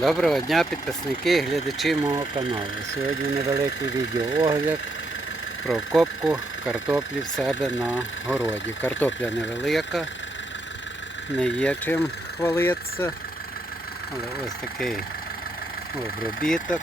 Доброго дня, підписники і глядачі мого каналу. Сьогодні невеликий відеоогляд про копку картоплі в себе на городі. Картопля невелика, не є чим хвалитися, але ось такий обробіток.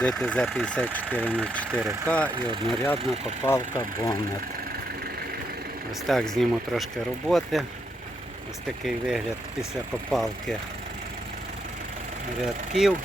ДТЗ 5404К і однорядна копалка Боннет. Ось так зніму трошки роботи. Ось такий вигляд після копалки рядків.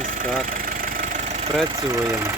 Ось так працюємо.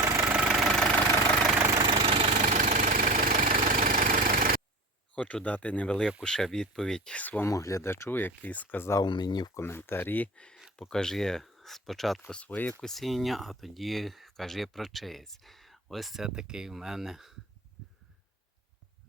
Хочу дати невелику ще відповідь своєму глядачу, який сказав мені в коментарі, покажи спочатку своє косіння, а тоді кажи про чиєсь. Ось це такий у мене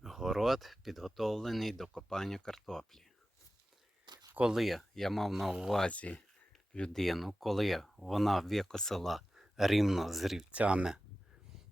город підготовлений до копання картоплі коли я мав на увазі людину, коли вона викосила рівно з рівцями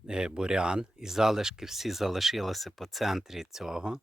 е, бурян і залишки всі залишилися по центрі цього,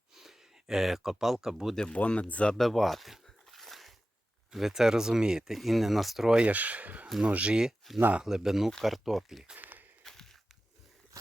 е, копалка буде бомет забивати. Ви це розумієте, і не настроїш ножі на глибину картоплі.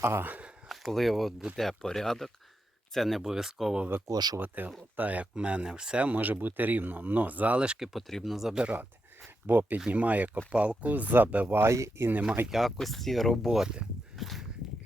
А коли от буде порядок, це не обов'язково викошувати так, як в мене все, може бути рівно. але залишки потрібно забирати. Бо піднімає копалку, забиває і немає якості роботи.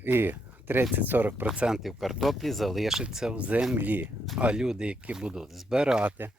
І 30-40% картоплі залишиться в землі. А люди, які будуть збирати,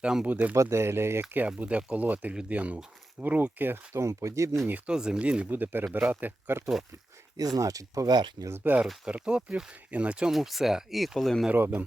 там буде баделя, яке буде колоти людину в руки, тому подібне, ніхто з землі не буде перебирати картоплю. І значить, поверхню зберуть картоплю і на цьому все. І коли ми робимо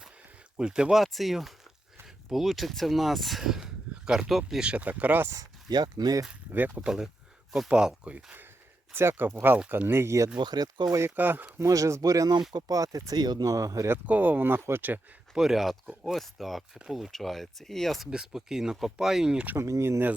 культивацію, вийде в нас картоплі ще так раз, як ми викопали копалкою. Ця копалка не є двохрядкова, яка може з буряном копати. Це є однорядкова, вона хоче порядку. Ось так виходить. І я собі спокійно копаю, нічого мені не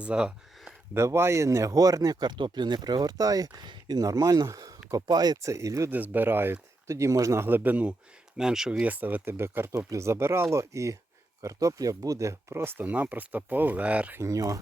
забиває, не горне, картоплю не пригортає і нормально копається і люди збирають. Тоді можна глибину меншу виставити, би картоплю забирало і картопля буде просто-напросто поверхньо.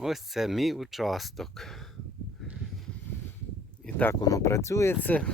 Ось це мій участок. І так воно працюється.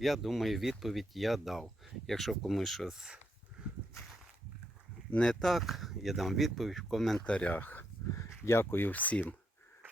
Я думаю, відповідь я дав. Якщо комусь щось не так, я дам відповідь в коментарях. Дякую всім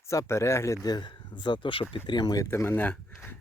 за перегляди, за те, що підтримуєте мене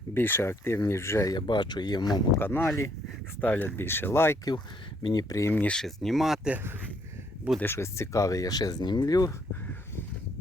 більше активність вже я бачу є в моєму каналі. Ставлять більше лайків, мені приємніше знімати. Буде щось цікаве, я ще знімлю.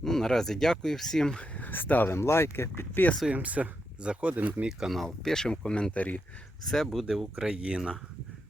Ну, Наразі дякую всім. Ставимо лайки, підписуємося, заходимо в мій канал, пишемо коментарі. Все буде Україна.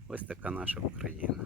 Ось така наша Україна.